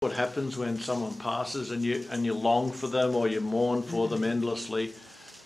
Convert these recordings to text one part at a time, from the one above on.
what happens when someone passes and you and you long for them or you mourn for them endlessly?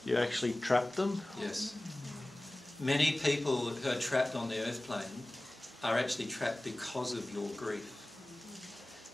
You actually trap them. Yes. Many people who are trapped on the earth plane are actually trapped because of your grief.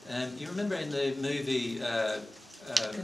Um, you remember in the movie, uh, um,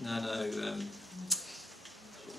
no, no, um,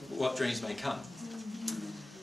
What Dreams May Come.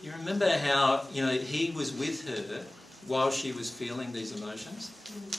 You remember how you know he was with her while she was feeling these emotions,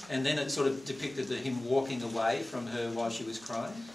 and then it sort of depicted the, him walking away from her while she was crying.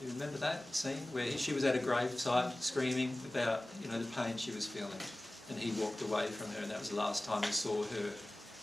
You remember that scene where he, she was at a gravesite screaming about you know the pain she was feeling, and he walked away from her, and that was the last time he saw her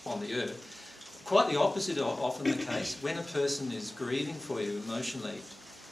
on the earth. Quite the opposite of often the case. When a person is grieving for you emotionally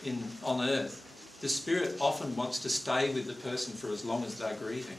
in on earth, the spirit often wants to stay with the person for as long as they're grieving.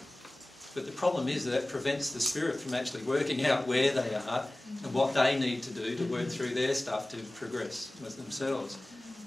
But the problem is that it prevents the spirit from actually working out where they are and what they need to do to work through their stuff to progress with themselves.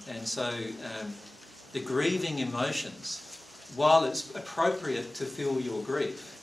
And so um, the grieving emotions, while it's appropriate to feel your grief,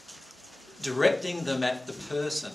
directing them at the person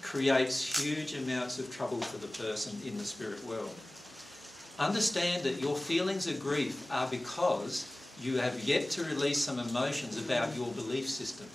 creates huge amounts of trouble for the person in the spirit world. Understand that your feelings of grief are because you have yet to release some emotions about your belief system.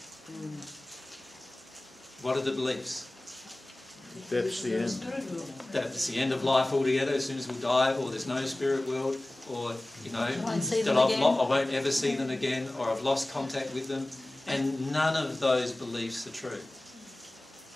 What are the beliefs? That's the end. That it's the end of life altogether, as soon as we die, or there's no spirit world, or, you know, that I've lo- I won't ever see them again, or I've lost contact with them. And none of those beliefs are true.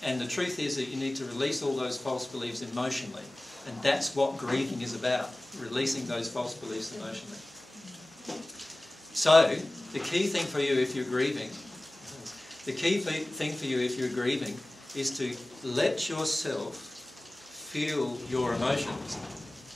And the truth is that you need to release all those false beliefs emotionally. And that's what grieving is about, releasing those false beliefs emotionally. So, the key thing for you if you're grieving, the key thing for you if you're grieving is to let yourself feel your emotions,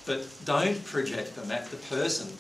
but don't project them at the person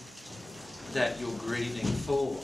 that you're grieving for.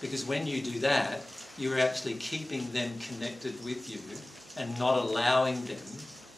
Because when you do that, you're actually keeping them connected with you and not allowing them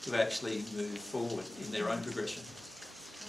to actually move forward in their own progression.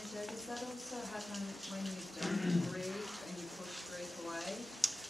And does that also happen when you don't grieve and you push grief away?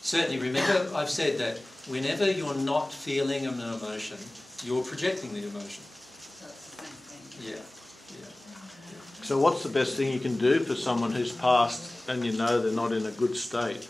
Certainly, remember I've said that whenever you're not feeling an emotion, you're projecting the emotion. So it's the same thing. Yeah, yeah. So what's the best thing you can do for someone who's passed and you know they're not in a good state,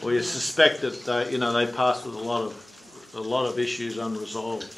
or you suspect that they, you know they passed with a lot of a lot of issues unresolved?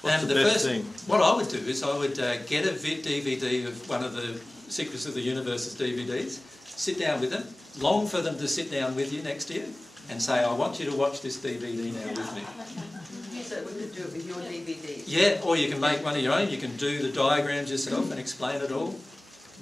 What's Um, the, best first, thing? what I would do is I would uh, get a DVD of one of the Secrets of the Universe's DVDs, sit down with them, long for them to sit down with you next to you, and say, I want you to watch this DVD now with me. So we could do it with your DVD. Yeah, or you can make one of your own. You can do the diagrams yourself and explain it all.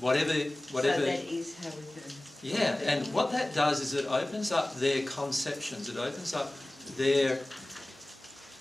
Whatever, whatever. So that is how we do. Yeah, and what that does is it opens up their conceptions, it opens up their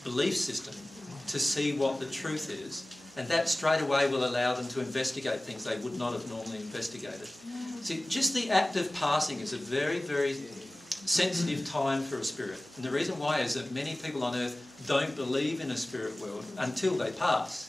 belief system to see what the truth is, and that straight away will allow them to investigate things they would not have normally investigated. See, just the act of passing is a very, very sensitive time for a spirit. And the reason why is that many people on earth don't believe in a spirit world until they pass.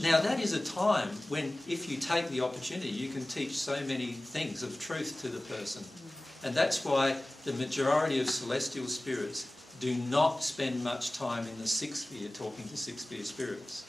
Now, that is a time when, if you take the opportunity, you can teach so many things of truth to the person. Mm. And that's why the majority of celestial spirits do not spend much time in the sixth sphere talking to sixth sphere spirits.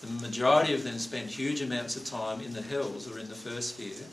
The majority of them spend huge amounts of time in the hells or in the first sphere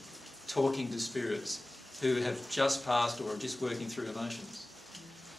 talking to spirits who have just passed or are just working through emotions.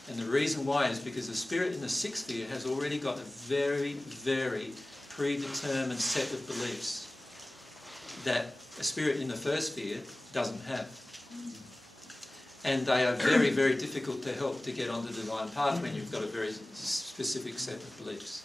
And the reason why is because the spirit in the sixth sphere has already got a very, very predetermined set of beliefs that a spirit in the first sphere doesn't have. And they are very, very difficult to help to get on the divine path when you've got a very specific set of beliefs.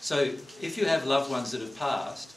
So if you have loved ones that have passed,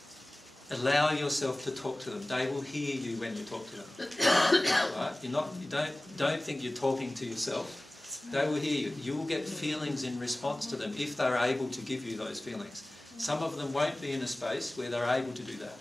allow yourself to talk to them. They will hear you when you talk to them. Right? You're not, you don't, don't think you're talking to yourself. They will hear you. You will get feelings in response to them if they're able to give you those feelings. Some of them won't be in a space where they're able to do that,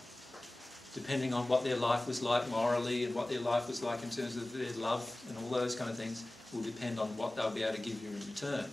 depending on what their life was like morally and what their life was like in terms of their love and all those kind of things will depend on what they'll be able to give you in return.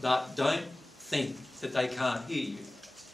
But don't think that they can't hear you,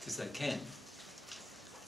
because they can.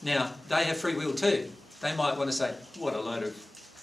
Now, they have free will too. They might want to say, what a load of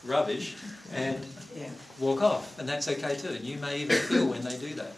rubbish, and Yeah. walk off, and that's okay too. And you may even feel when they do that.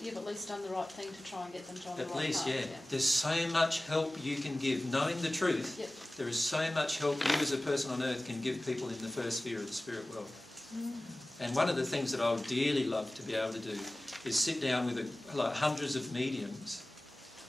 You've at least done the right thing to try and get them to on the At right least, path. yeah. There's so much help you can give. Knowing the truth, Yep. there is so much help you as a person on earth can give people in the first sphere of the spirit world. Mm. And one of the things that I would dearly love to be able to do is sit down with a, like hundreds of mediums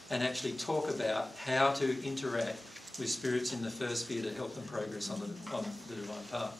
and actually talk about how to interact with spirits in the first sphere to help them progress on the, on the divine path.